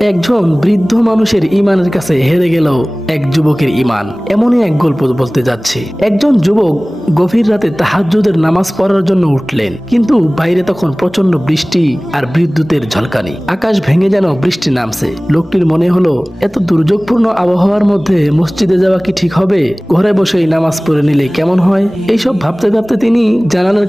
একজন বৃদ্ধ মানুষের ইমানের কাছে হেরে গেল এক যুবকের ইমান এমনই এক গল্প বলতে যাচ্ছে। একজন যুবক গভীর রাতে তাহাজ্জুদের নামাজ পড়ার জন্য উঠলেন, কিন্তু বাইরে তখন প্রচণ্ড বৃষ্টি আর বিদ্যুতের ঝলকানি। আকাশ ভেঙে যেন বৃষ্টি নামছে। লোকটির মনে হলো, এত দুর্যোগপূর্ণ আবহাওয়ার মধ্যে মসজিদে যাওয়া কি ঠিক হবে? ঘরে বসেই নামাজ পড়ে নিলে কেমন হয়? এইসব ভাবতে ভাবতে তিনি জানালার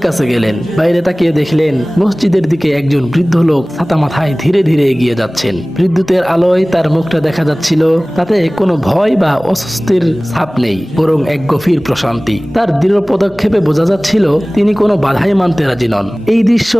কাছে গেলেন। বাইরে তাকিয়ে দেখলেন, মসজিদের দিকে একজন বৃদ্ধ লোক ছাতা মাথায় ধীরে ধীরে এগিয়ে যাচ্ছেন। বিদ্যুতের আলোয় তার মুখটা দেখা যাচ্ছিল, তাতে কোনো ভয় বা অস্বস্তির ছাপ নেই, বরং এক গভীর প্রশান্তি। তার দৃঢ় পদক্ষেপে বোঝা যাচ্ছিল, তিনি কোনো বাধাই মানতে রাজি নন। এই দৃশ্য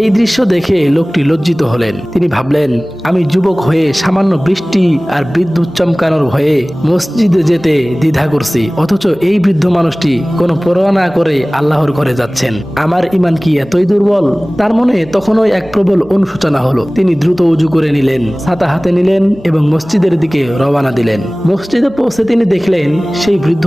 এই দৃশ্য দেখে লোকটি লজ্জিত হলেন। তিনি ভাবলেন, আমি যুবক হয়ে সামান্য বৃষ্টি আর বিদ্যুৎ চমকানোর ভয়ে মসজিদে যেতে দ্বিধা করছি, অথচ এই বৃদ্ধ মানুষটি কোনো পরোয়া না করে আল্লাহর ঘরে যাচ্ছেন। আমার ইমান কি এতই দুর্বল? তার মনে তখনই এক প্রবল অনুশোচনা হলো। তিনি দ্রুত উজু করে নিলেন। ছাতা হাতে নিলেন এবং মসজিদের দিকে রওনা দিলেন। মসজিদে পৌঁছে তিনি দেখলেন সেই বৃদ্ধ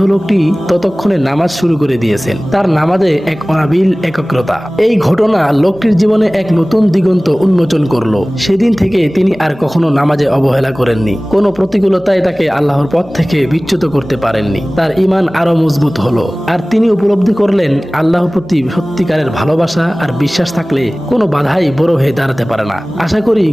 লোকটি ততক্ষণে নামাজ শুরু করে দিয়েছেন। তার নামাজে এক অনাবিল একগ্রতা। এই ঘটনা লোকটির জীবনে এক নতুন দিগন্ত উন্মোচন করল। সেদিন থেকে তিনি আর কখনো নামাজে অবহেলা করেননি। কোনো প্রতিকূলতায় তাকে আল্লাহর পথ থেকে বিচ্যুত করতে পারেননি। তার ইমান আরও মজবুত হলো। আর তিনি উপলব্ধি করলেন আল্লাহর প্রতি সত্যিকারের ভালোবাসা আর বিশ্বাস থাকলে কোনো বাধাই বড় হয়ে দাঁড়াতে পারে না। আশা করি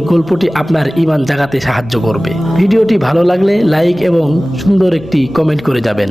গল্পটি আপনার ইমান জাগাতে সাহায্য করবে। ভিডিওটি ভালো লাগলে লাইক এবং সুন্দর একটি কমেন্ট করে যাবেন।